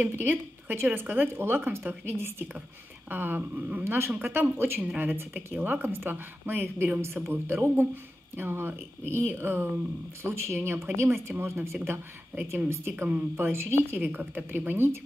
Всем привет! Хочу рассказать о лакомствах в виде стиков. А, нашим котам очень нравятся такие лакомства. Мы их берем с собой в дорогу. А, и э, в случае необходимости можно всегда этим стиком поощрить или как-то приманить.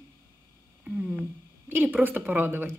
Или просто порадовать.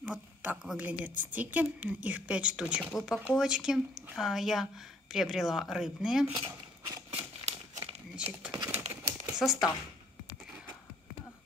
Вот так выглядят стики. Их 5 штучек в упаковочке. А, я приобрела рыбные. Состав.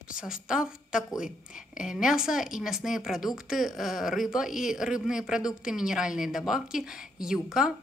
Состав такой. Э, мясо и мясные продукты, э, рыба и рыбные продукты, минеральные добавки, юка.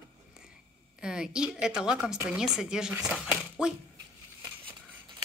Э, и это лакомство не содержит сахара. Ой,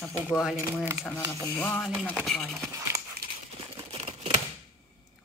напугали мы, она напугали, напугали.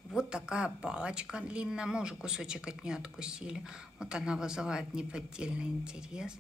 Вот такая палочка длинная, мы уже кусочек от нее откусили. Вот она вызывает неподдельный интерес.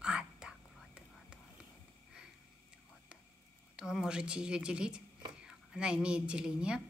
А то вы можете ее делить. Она имеет деление,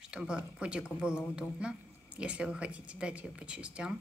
чтобы котику было удобно. Если вы хотите дать ее по частям,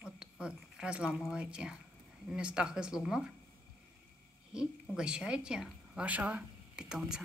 вот вы разламываете в местах изломов и угощаете вашего питомца.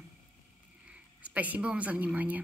Спасибо вам за внимание.